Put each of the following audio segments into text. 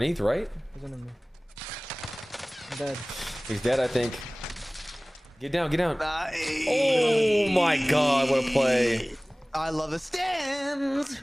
Underneath, right? He's under me. I'm dead. He's dead, I think. Get down, get down. Nice. Oh my god, what a play. I love the stims.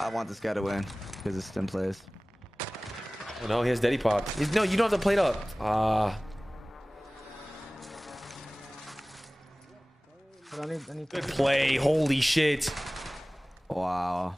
I want this guy to win because the stim plays. Oh no, he has Daddy Pop. He's, no, you don't have to plate up. Ah. But I need, I need good play. Holy shit. Wow.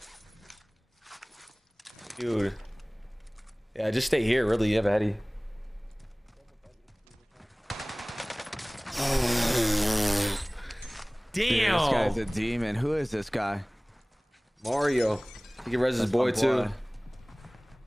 Dude. Yeah, just stay here, really. You have Eddie. Dude, Damn. this guy's a demon. Who is this guy? Mario. He can res his That's my boy, too.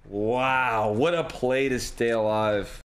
Wow, what a play to stay alive.